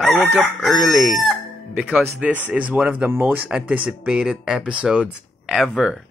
I woke up early because this is one of the most anticipated episodes ever.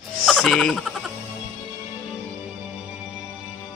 See?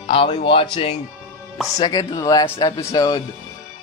I'll be watching the second to the last episode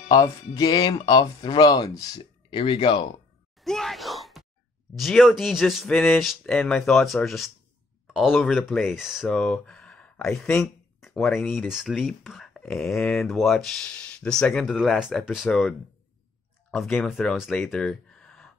of Game of Thrones. Here we go. GOT just finished, and my thoughts are just all over the place. So, I think what I need is sleep and watch the second to the last episode of Game of Thrones later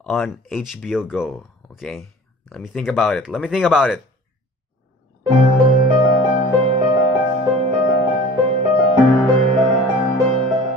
on HBO Go. Okay? Let me think about it. Let me think about it.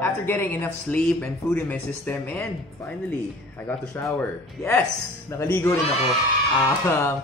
After getting enough sleep and food in my system, and finally, I got to shower. Yes! Nakaligo rin ako. Um,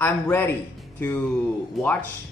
I'm ready to watch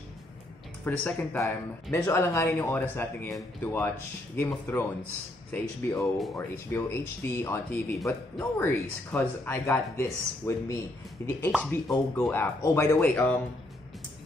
for the second time. Medyo alanganin yung oras natin ngayon to watch Game of Thrones sa HBO or HBO HD on TV. But no worries, cause I got this with me. The HBO Go app. Oh, by the way, um,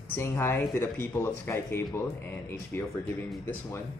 saying hi to the people of Sky Cable and HBO for giving me this one.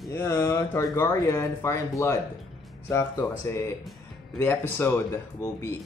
Yeah, Targaryen, Fire and Blood. Sakto, kasi the episode will be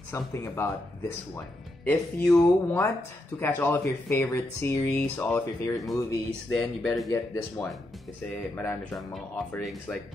something about this one. If you want to catch all of your favorite series, all of your favorite movies, then you better get this one. Kasi marami siyang mga offerings like,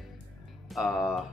uh,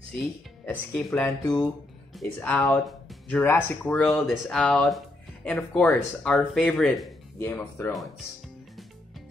see, Escape Plan 2 is out, Jurassic World is out, and of course, our favorite, Game of Thrones.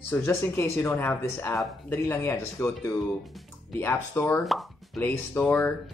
So just in case you don't have this app, dali lang yan. Just go to the App Store, Play Store,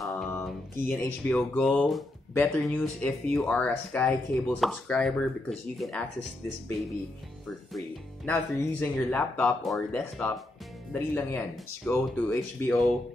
um, key in HBO Go. Better news if you are a Sky Cable subscriber because you can access this baby for free. Now, if you're using your laptop or desktop, dali lang yan. Just go to HBO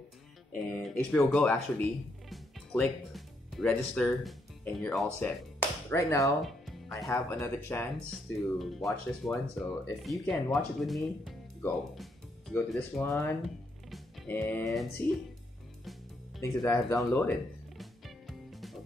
and HBO Go actually. Click, register, and you're all set. Right now, I have another chance to watch this one. So if you can watch it with me, go. Go to this one and see things that I have downloaded.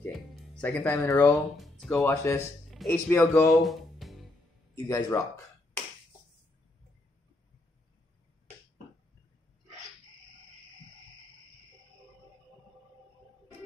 Okay, second time in a row. Let's go watch this. HBO Go. You guys rock.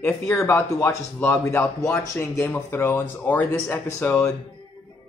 If you're about to watch this vlog without watching Game of Thrones or this episode,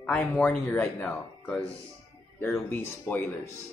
I'm warning you right now because there will be spoilers.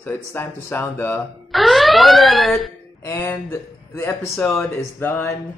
So it's time to sound the ah! spoiler alert! And the episode is done.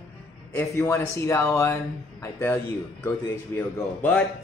If you want to see that one, I tell you, go to HBO Go. But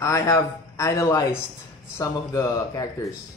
I have analyzed some of the characters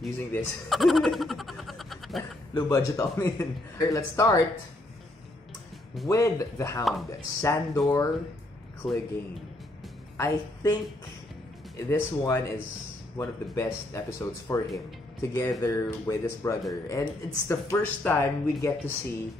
using this. Low budget ako. Okay, let's start with the Hound, Sandor Clegane. I think this one is one of the best episodes for him, together with his brother. And it's the first time we get to see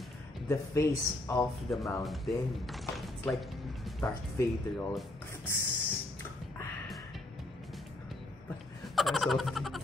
the face of the mountain. It's like Darth Vader all of so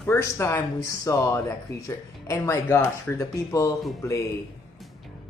first time we saw that creature and my gosh for the people who play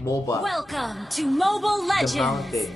MOBA Welcome to Mobile Legends. the mountain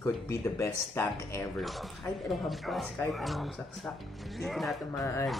could be the best tank ever. Kahit ano hampas kahit anong saksak hindi tinatamaan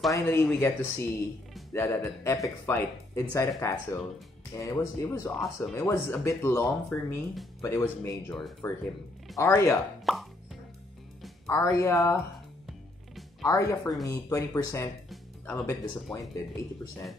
finally we get to see that, that, that epic fight inside a castle and it was it was awesome it was a bit long for me but it was major for him Arya Arya Arya for me, 20%, I'm a bit disappointed. 80%,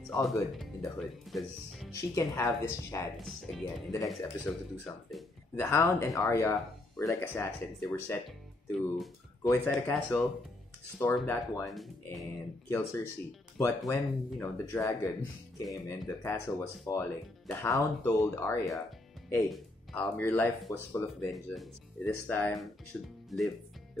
it's all good in the hood because she can have this chance again in the next episode to do something. The Hound and Arya were like assassins. They were set to go inside a castle, storm that one, and kill Cersei. But when, you know, the dragon came and the castle was falling, the Hound told Arya, hey, um, your life was full of vengeance. This time, you should live it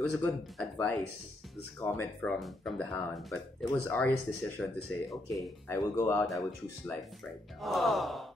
was a good advice this comment from from the hound but it was arya's decision to say okay i will go out i will choose life right now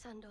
Sandor.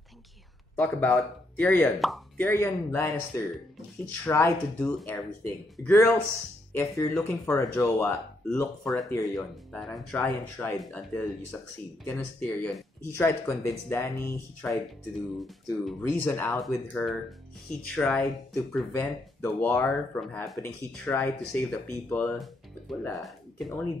Thank you. Talk about tyrion tyrion lannister he tried to do everything girls if you're looking for a jowa, look for a Tyrion. Parang try and try until you succeed. Ganun Tyrion. He tried to convince Dany. He tried to to reason out with her. He tried to prevent the war from happening. He tried to save the people. But wala. You can only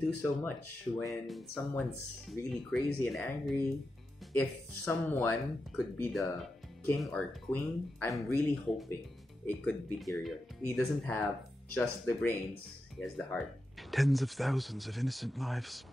do so much when someone's really crazy and angry. If someone could be the king or queen, I'm really hoping it could be Tyrion. He doesn't have just the brains, he has the heart. Tens of thousands of innocent lives.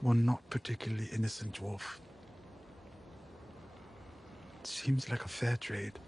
One not particularly innocent dwarf. It Seems like a fair trade.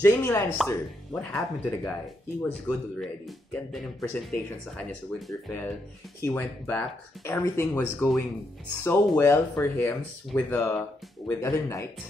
Jaime Lannister, what happened to the guy? He was good already. Ganda ng presentation sa kanya sa Winterfell. He went back. Everything was going so well for him with the with the other knight.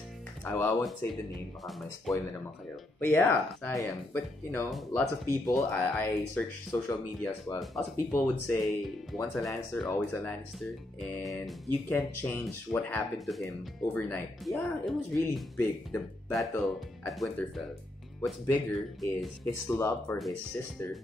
I, I won't say the name, baka may spoil na naman kayo. But yeah, sayang. But you know, lots of people, I, I search social media as well. Lots of people would say, once a Lannister, always a Lannister. And you can't change what happened to him overnight. Yeah, it was really big, the battle at Winterfell. What's bigger is his love for his sister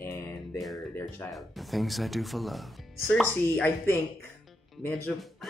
and their their child. The things I do for love. Cersei, I think, medyo...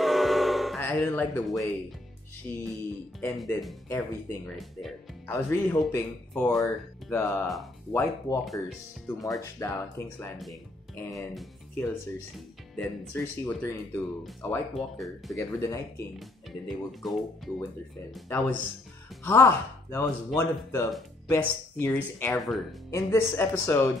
I didn't like the way she ended everything right there. I was really hoping for the White Walkers to march down King's Landing and kill Cersei. Then Cersei would turn into a White Walker to get rid of the Night King, and then they would go to Winterfell. That was, ha! That was one of the best theories ever. In this episode,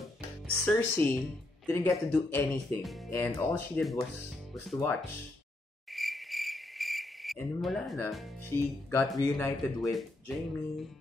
Cersei didn't get to do anything, and all she did was was to watch. And wala na. She got reunited with Jaime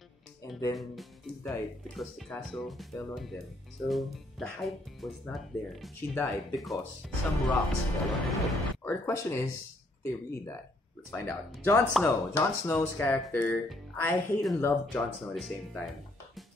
and then he died because the castle fell on them. So the hype was not there. She died because some rocks fell on her. Or the question is, they really died. Let's find out. Jon Snow. Jon Snow's character, I hate and love Jon Snow at the same time.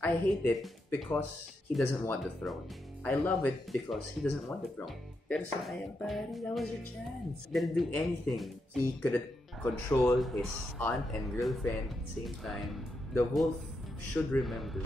I hate it because he doesn't want the throne. I love it because he doesn't want the throne. Pero sayang that was your chance. Didn't do anything. He couldn't control his aunt and girlfriend at the same time. The wolf should remember.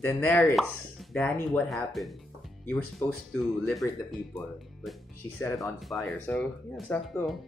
Daenerys, Dany, what happened? You were supposed to liberate the people, but she set it on fire. So, yeah, sakto.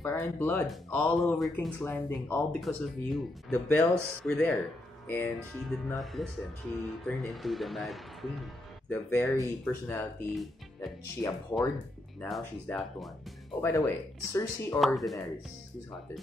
Fire and blood all over King's Landing, all because of you. The bells were there, and she did not listen. She turned into the Mad Queen. The very personality that she abhorred, now she's that one. Oh, by the way, Cersei or Daenerys? Who's hotter?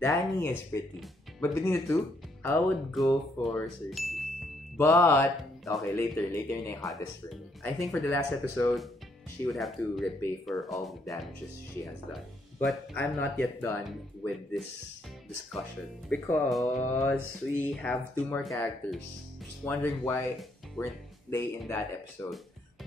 Dany is pretty. But between the two, I would go for Cersei. But, okay, later, later na yung hottest for me. I think for the last episode, she would have to repay for all the damages she has done. But I'm not yet done with this discussion because we have two more characters. Just wondering why weren't they in that episode?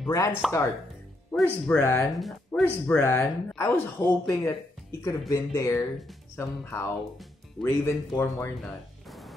Bran Stark. Where's Bran? Where's Bran? I was hoping that he could have been there somehow, Raven form or not.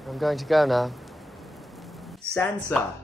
I'm going to go now. Sansa.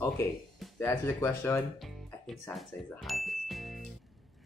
Okay, to answer the question, I think Sansa is the hottest.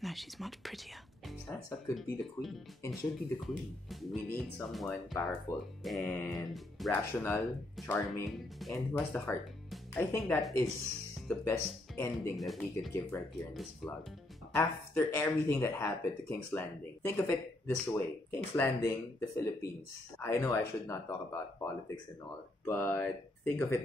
No, she's much prettier. Sansa could be the queen and should be the queen. We need someone powerful and rational, charming, and who has the heart. I think that is the best ending that we could give right here in this vlog. After everything that happened to King's Landing, think of it this way. King's Landing, the Philippines. I know I should not talk about politics and all, but think of it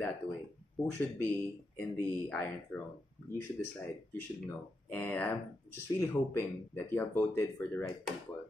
that way. Who should be in the Iron Throne? You should decide. You should know. And I'm just really hoping that you have voted for the right people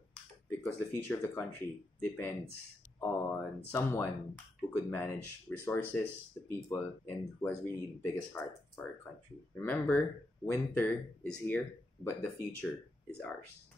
because the future of the country depends on someone who could manage resources, the people, and who has really the biggest heart for our country. Remember, winter is here, but the future is ours.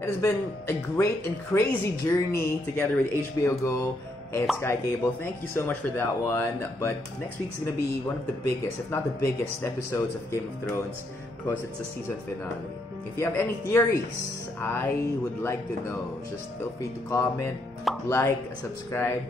It has been a great and crazy journey together with HBO Go and Sky Cable. Thank you so much for that one. But next week's gonna be one of the biggest, if not the biggest, episodes of Game of Thrones because it's a season finale. If you have any theories, I would like to know. Just feel free to comment, like, subscribe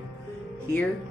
here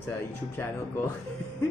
sa YouTube channel ko.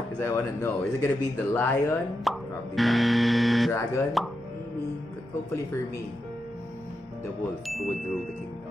Because I want to know. Is it gonna be the lion? Probably not. Dragon? Maybe. But hopefully for me, the wolf who would rule the kingdom.